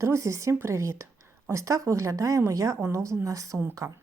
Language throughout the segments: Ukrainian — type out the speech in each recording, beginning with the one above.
Друзі, всім привіт! Ось так виглядає моя оновлена сумка.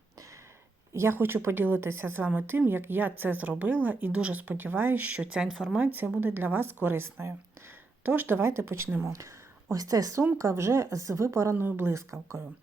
Я хочу поділитися з вами тим, як я це зробила, і дуже сподіваюся, що ця інформація буде для вас корисною. Тож, давайте почнемо. Ось ця сумка вже з випараною блискавкою.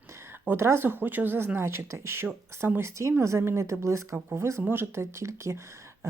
Одразу хочу зазначити, що самостійно замінити блискавку ви зможете тільки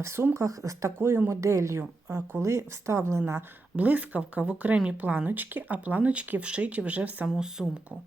в сумках з такою моделлю, е, коли вставлена блискавка в окремі планочки, а планочки вшиті вже в саму сумку.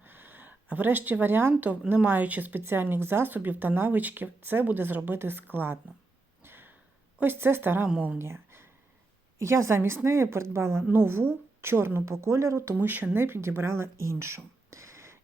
Врешті варіантів, не маючи спеціальних засобів та навичків, це буде зробити складно. Ось це стара молнія. Я замість неї придбала нову чорну по кольору, тому що не підібрала іншу.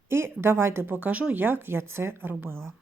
І давайте покажу, як я це робила.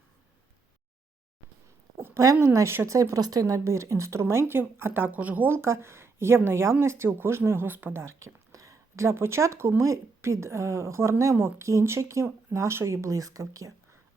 Впевнена, що цей простий набір інструментів, а також голка, є в наявності у кожної господарки. Для початку ми підгорнемо кінчики нашої блискавки.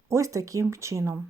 Ось таким чином.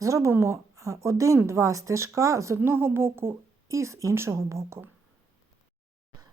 Зробимо один-два стежка з одного боку і з іншого боку.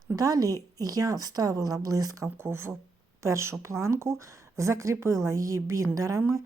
Далі я вставила блискавку в першу планку, закріпила її біндерами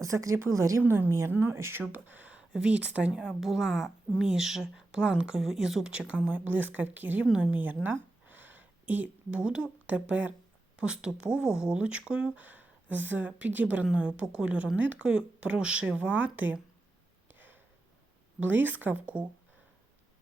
закріпила рівномірно, щоб відстань була між планкою і зубчиками блискавки рівномірна. І буду тепер поступово голочкою з підібраною по кольору ниткою прошивати блискавку,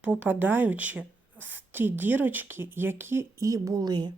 попадаючи з ті дірочки, які і були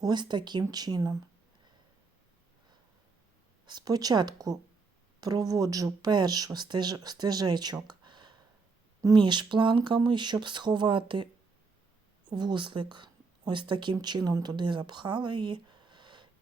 ось таким чином. Спочатку проводжу першу стеж, стежечок між планками, щоб сховати вузлик. Ось таким чином туди запхала її.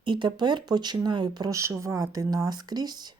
І тепер починаю прошивати наскрізь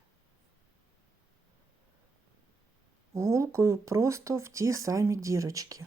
голкою просто в ті самі дірочки.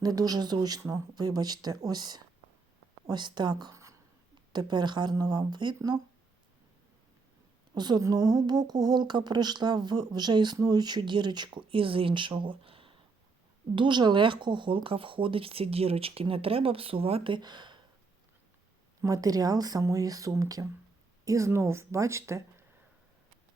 Не дуже зручно, вибачте, ось ось так. Тепер гарно вам видно. З одного боку голка пройшла в вже існуючу дірочку, і з іншого. Дуже легко голка входить в ці дірочки. Не треба псувати матеріал самої сумки. І знов, бачите,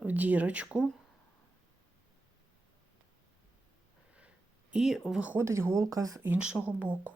в дірочку і виходить голка з іншого боку.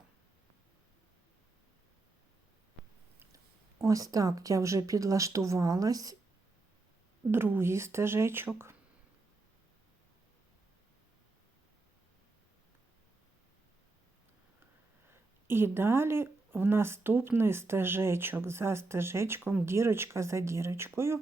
Ось так я вже підлаштувалась другий стежечок. І далі в наступний стежечок за стежечком, дірочка за дірочкою,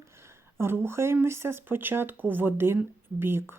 рухаємося спочатку в один бік.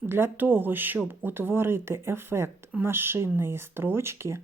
Для того, щоб утворити ефект машинної строчки,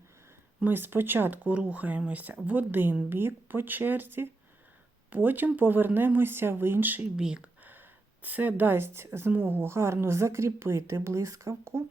ми спочатку рухаємося в один бік по черзі, Потім повернемося в інший бік. Це дасть змогу гарно закріпити блискавку,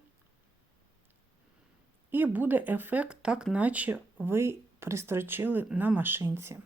і буде ефект, так наче ви пристрочили на машинці.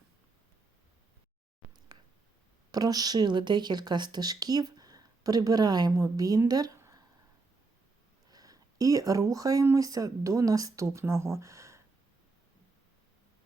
Прошили декілька стежків, прибираємо біндер і рухаємося до наступного.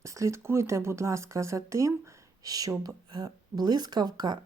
Слідкуйте, будь ласка, за тим, щоб е, блискавка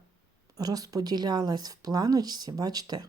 розподілялась в планочці, бачите,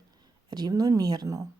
рівномірно,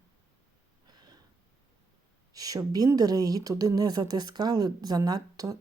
щоб біндери її туди не затискали занадто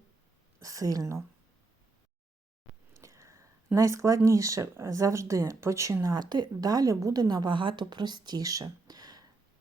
сильно. Найскладніше завжди починати, далі буде набагато простіше.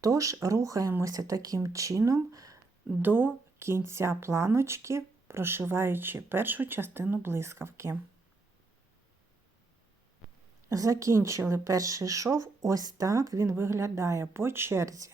Тож рухаємося таким чином до кінця планочки прошиваючи першу частину блискавки. Закінчили перший шов, ось так він виглядає по черзі,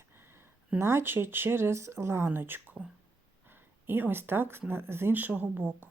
наче через ланочку. І ось так з іншого боку.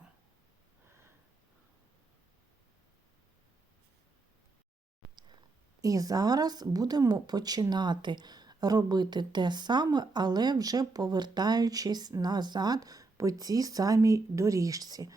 І зараз будемо починати робити те саме, але вже повертаючись назад по цій самій доріжці.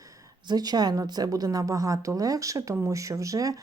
Звичайно, це буде набагато легше, тому що вже е,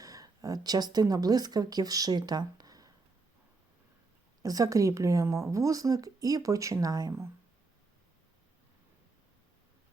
частина блискавки вшита. Закріплюємо вузлик і починаємо.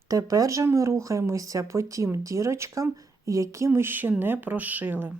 Тепер же ми рухаємося по тим дірочкам, які ми ще не прошили.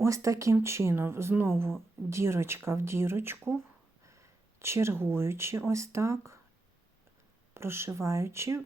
Ось таким чином знову дірочка в дірочку, чергуючи ось так, прошиваючи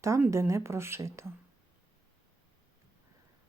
там, де не прошито.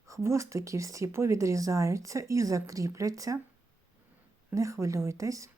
Хвостики всі повідрізаються і закріпляться. Не хвилюйтесь.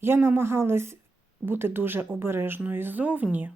Я намагалась бути дуже обережною ззовні,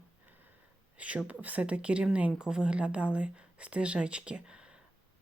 щоб все-таки рівненько виглядали стежечки,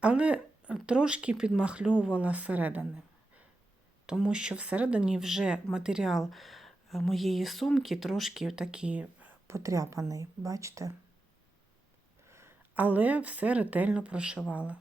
але трошки підмахльовувала зсередини, тому що всередині вже матеріал е, моєї сумки трошки такий потряпаний, бачите? Але все ретельно прошивала.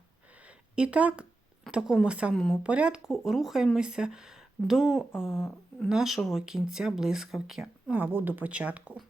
І так, в такому самому порядку рухаємося до е, нашого кінця блискавки, ну або до початку.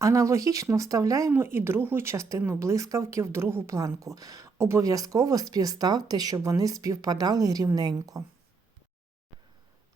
Аналогічно вставляємо і другу частину блискавки в другу планку. Обов'язково співставте, щоб вони співпадали рівненько.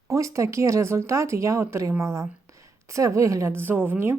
Ось такий результат я отримала. Це вигляд зовні,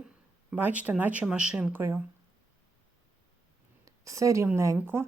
бачите, наче машинкою. Все рівненько.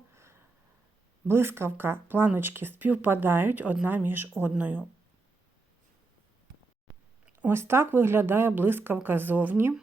Блискавка, планочки співпадають одна між одною. Ось так виглядає блискавка зовні.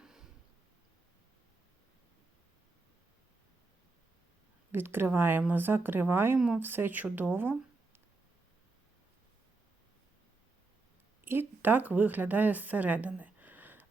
Відкриваємо, закриваємо, все чудово. І так виглядає зсередини.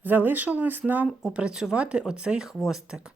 Залишилось нам опрацювати оцей хвостик.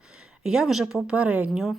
Я вже попередньо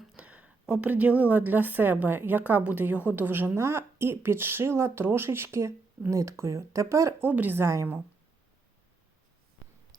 оприділила для себе, яка буде його довжина, і підшила трошечки ниткою. Тепер обрізаємо.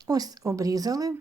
Ось обрізали.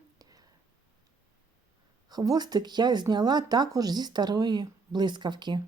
Хвостик я зняла також зі старої блискавки.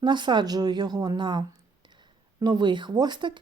Насаджую його на новий хвостик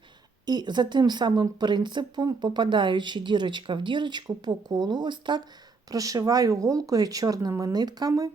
і за тим самим принципом, попадаючи дірочка в дірочку по колу, ось так прошиваю голкою чорними нитками,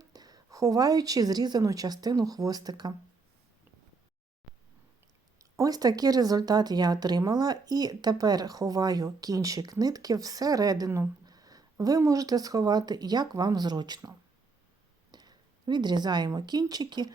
ховаючи зрізану частину хвостика. Ось такий результат я отримала, і тепер ховаю кінчик нитки всередину. Ви можете сховати, як вам зручно. Відрізаємо кінчики.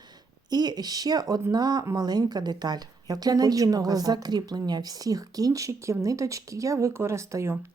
І ще одна маленька деталь. Як Для надійного закріплення всіх кінчиків ниточки я використаю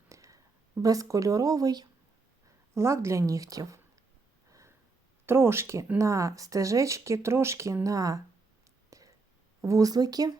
безкольоровий лак для нігтів. Трошки на стежечки, трошки на вузлики,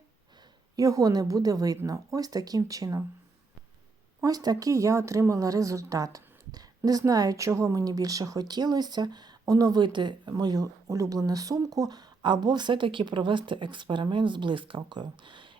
його не буде видно. Ось таким чином. Ось такий я отримала результат. Не знаю, чого мені більше хотілося оновити мою улюблену сумку або все-таки провести експеримент з блискавкою.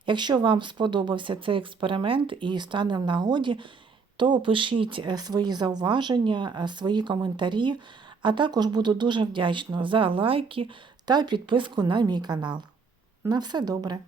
Якщо вам сподобався цей експеримент і стане в нагоді, то пишіть е, свої зауваження, е, свої коментарі, а також буду дуже вдячна за лайки та підписку на мій канал. На все добре!